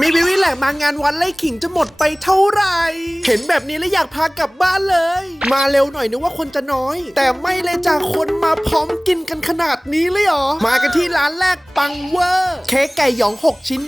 มีวิวิแหลกมางานวันไล่ขิงจะหมดไปเท่าไหร่ เห็นแบบนี้แล้วอยากพากลับบ้านเลย มาเร็วหน่อยนึกว่าคนจะน้อย แต่ไม่เลยจากคนมาพร้อมกินกันขนาดนี้เลยหรอ มากันที่ร้านแรกปังเวอร์ เค้กไก่หยอง 6 ชิ้น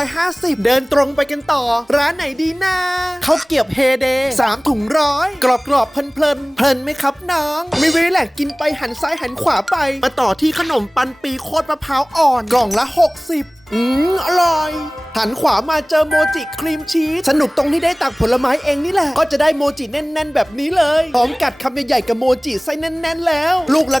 150 เดินตรงไปกันต่อ ร้านไหนดีนะเขาเกียบเฮเดสามถุงร้อยกรอบกรอบเพลินเพลินเพลินไหมครับน้องมีวิวิแหลกกินไปหันซ้ายหันขวาไป มาต่อที่ขนมปันปีโคตรมะพร้าวอ่อนกล่องละ 60อืม อร่อยหันขวามาเจอโมจิครีมชีสสนุกตรงที่ได้ตักผลไม้เองนี่แหละ ก็จะได้โมจิแน่น ๆ แบบนี้เลยพร้อมกัดคำใหญ่ๆกับโมจิไส้แน่น ๆ แล้ว ลูกละ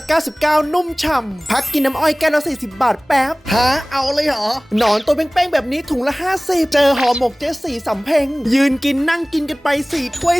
99 นุ่มฉ่ำพักกินน้ำอ้อยแก้วละ40 บาทแป๊บฮะเอาเลยเหรอหนอนตัวเป้งๆแบบนี้ถุงละ 50 เจอห่อหมกเจ๊สีสำเพ็งยืนกินนั่งกินกันไป4ถ้วย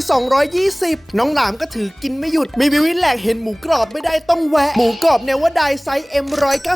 220 น้องหลามก็ถือกินไม่หยุด มีวิวิแหลกเห็นหมูกรอบไม่ได้ต้องแวะหมูกรอบเนวดายไซส์ M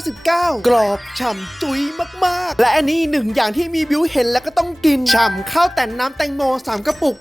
199 กรอบฉ่ำจุยมากๆและอันนี้หนึ่งอย่างที่มีบิวเห็นแล้วก็ต้องกินฉ่ำข้าวแต่นน้ำแตงโม 3 กระปุก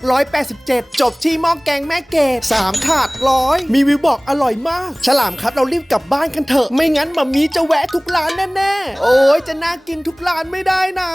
187 จบที่หม้อแกงแม่เกด3ถาดร้อยมีวิวบอกอร่อยมาก ฉลามครับเรารีบกลับบ้านกันเถอะ ไม่งั้นมามีจะแวะทุกร้านแน่ๆ โอ้ยจะน่ากินทุกร้านไม่ได้นะ